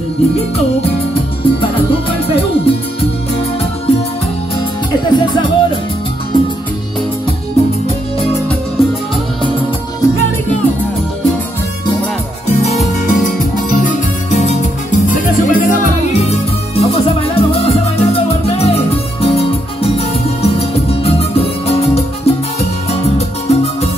sentimiento para todo el Perú. Este es el sabor.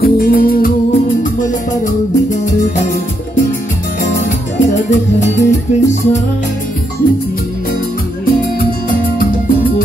Le para olvidarte. Para dejar de pensar en ti. Cómo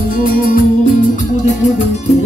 dejo de quererte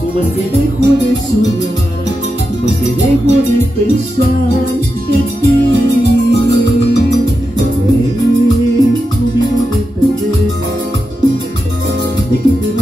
Cómo es que dejo de soñar Cómo es que dejo de pensar en ti. Tengo miedo de perderte de que te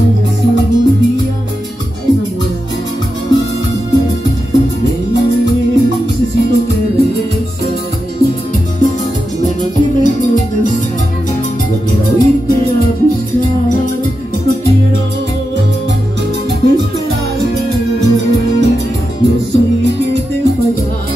Yo soy que te he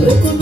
favor,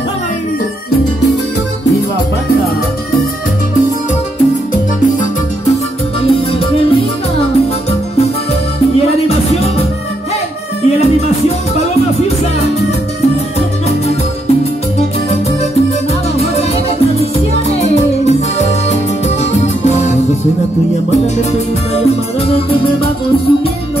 suena tu llamada, me pego una llamada donde me va consumiendo.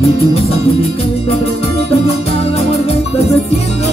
Y tú vas a publicar una pregunta que tal amor me estás haciendo.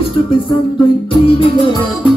Estoy pensando en ti, mi amor.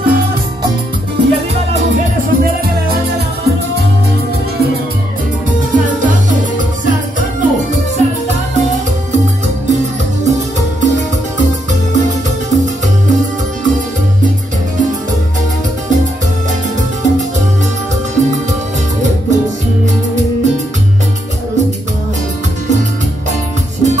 Thank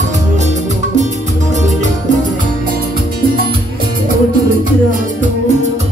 you.